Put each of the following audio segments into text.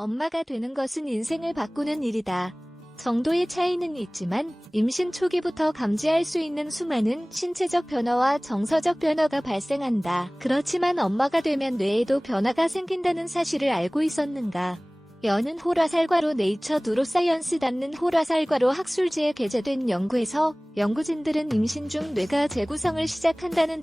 엄마가 되는 것은 인생을 바꾸는 일이다. 정도의 차이는 있지만 임신 초기부터 감지할 수 있는 수많은 신체적 변화와 정서적 변화가 발생한다. 그렇지만 엄마가 되면 뇌에도 변화가 생긴다는 사실을 알고 있었는가? 여는 호라살과로 네이처 누로사이언스 닿는 호라살과로 학술지에 게재된 연구에서 연구진들은 임신 중 뇌가 재구성을 시작한다는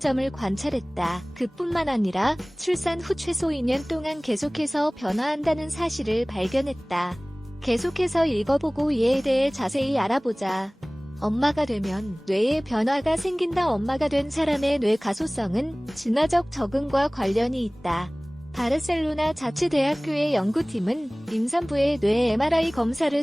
점을 관찰했다. 그뿐만 아니라 출산 후 최소 2년 동안 계속해서 변화한다는 사실을 발견했다. 계속해서 읽어보고 이에 대해 자세히 알아보자. 엄마가 되면 뇌에 변화가 생긴다. 엄마가 된 사람의 뇌 가소성은 진화적 적응과 관련이 있다. 바르셀로나 자치대학교의 연구팀은 임산부의 뇌 MRI 검사를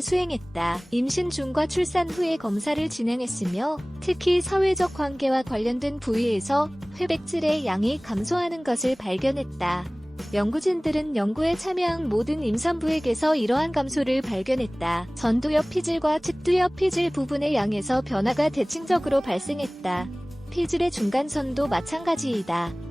수행했다. 임신 중과 출산 후의 검사를 진행했으며 특히 사회적 관계와 관련된 부위에서 회백질의 양이 감소하는 것을 발견했다. 연구진들은 연구에 참여한 모든 임산부에게서 이러한 감소를 발견했다. 전두엽 피질과 측두엽 피질 부분의 양에서 변화가 대칭적으로 발생했다. 피질의 중간선도 마찬가지이다.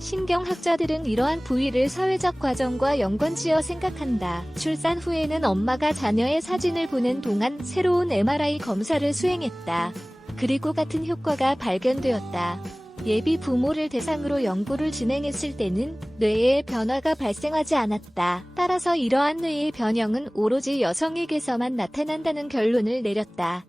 신경학자들은 이러한 부위를 사회적 과정과 연관지어 생각한다. 출산 후에는 엄마가 자녀의 사진을 보는 동안 새로운 MRI 검사를 수행했다. 그리고 같은 효과가 발견되었다. 예비 부모를 대상으로 연구를 진행했을 때는 뇌에 변화가 발생하지 않았다. 따라서 이러한 뇌의 변형은 오로지 여성에게서만 나타난다는 결론을 내렸다.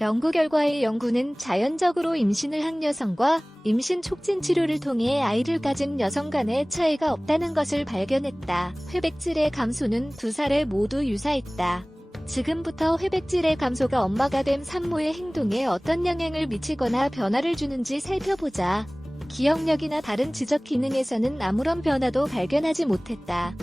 연구 결과의 연구는 자연적으로 임신을 한 여성과 임신 촉진 치료를 통해 아이를 가진 여성 간의 차이가 없다는 것을 발견했다. 회백질의 감소는 두 사례 모두 유사했다. 지금부터 회백질의 감소가 엄마가 된 산모의 행동에 어떤 영향을 미치거나 변화를 주는지 살펴보자. 기억력이나 다른 지적 기능에서는 아무런 변화도 발견하지 못했다.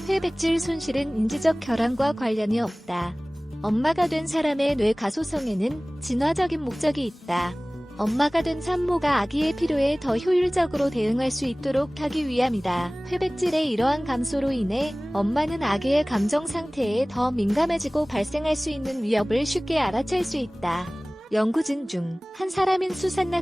회백질 손실은 인지적 결함과 관련이 없다. 엄마가 된 사람의 뇌 가소성에는 진화적인 목적이 있다. 엄마가 된 산모가 아기의 필요에 더 효율적으로 대응할 수 있도록 하기 위함이다. 회백질의 이러한 감소로 인해 엄마는 아기의 감정 상태에 더 민감해지고 발생할 수 있는 위협을 쉽게 알아챌 수 있다. 연구진 중 한 사람인 수산나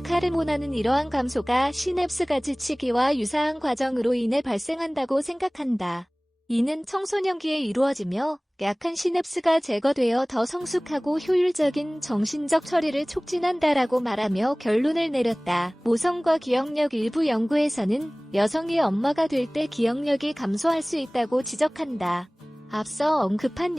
카르모나는 이러한 감소가 시냅스 가 지치기와 유사한 과정으로 인해 발생한다고 생각한다. 이는 청소년기에 이루어지며 약한 시냅스가 제거되어 더 성숙하고 효율적인 정신적 처리를 촉진한다라고 말하며 결론을 내렸다. 모성과 기억력 일부 연구에서는 여성이 엄마가 될 때 기억력이 감소할 수 있다고 지적한다. 앞서 언급한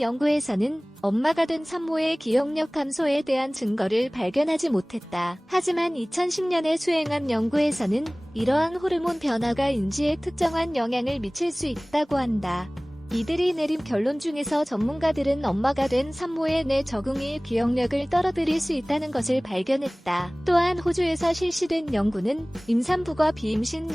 연구에서는 엄마가 된 산모의 기억력 감소에 대한 증거를 발견하지 못했다. 하지만 2010년에 수행한 연구에서는 이러한 호르몬 변화가 인지에 특정한 영향을 미칠 수 있다고 한다. 이들이 내린 결론 중에서 전문가들은 엄마가 된 산모의 뇌 적응이 기억력을 떨어뜨릴 수 있다는 것을 발견했다. 또한 호주에서 실시된 연구는 임산부가 비임신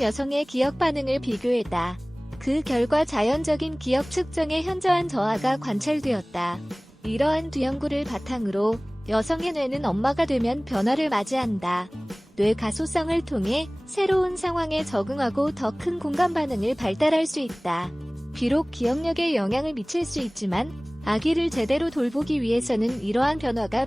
여성의 기억 반응을 비교했다. 그 결과 자연적인 기억 측정의 현저한 저하가 관찰되었다. 이러한 두 연구를 바탕으로 여성의 뇌는 엄마가 되면 변화를 맞이한다. 뇌 가소성을 통해 새로운 상황에 적응하고 더 큰 공감 반응을 발달할 수 있다. 비록 기억력에 영향을 미칠 수 있지만 아기를 제대로 돌보기 위해서는 이러한 변화가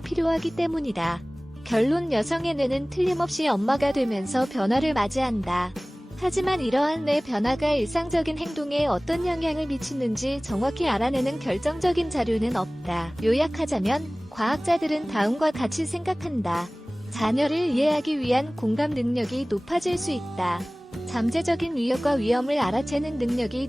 필요하기 때문이다. 결론 여성의 뇌는 틀림없이 엄마가 되면서 변화를 맞이한다. 하지만 이러한 뇌 변화가 일상적인 행동에 어떤 영향을 미치는지 정확히 알아내는 결정적인 자료는 없다. 요약하자면 과학자들은 다음과 같이 생각한다. 자녀를 이해하기 위한 공감 능력이 높아질 수 있다. 잠재적인 위협과 위험을 알아채는 능력이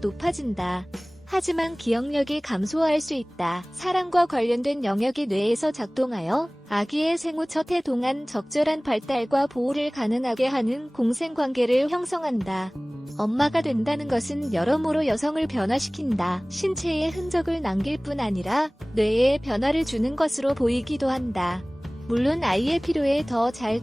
높아진다. 하지만 기억력이 감소할 수 있다. 사랑과 관련된 영역이 뇌에서 작동하여 아기의 생후 첫 해 동안 적절한 발달과 보호를 가능하게 하는 공생관계를 형성한다. 엄마가 된다는 것은 여러모로 여성을 변화시킨다. 신체에 흔적을 남길 뿐 아니라 뇌에 변화를 주는 것으로 보이기도 한다. 물론 아이의 필요에 더 잘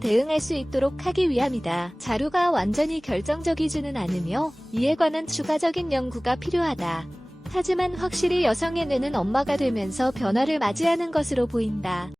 대응할 수 있도록 하기 위함이다. 자료가 완전히 결정적이지는 않으며 이에 관한 추가적인 연구가 필요하다. 하지만 확실히 여성의 뇌는 엄마가 되면서 변화를 맞이하는 것으로 보인다.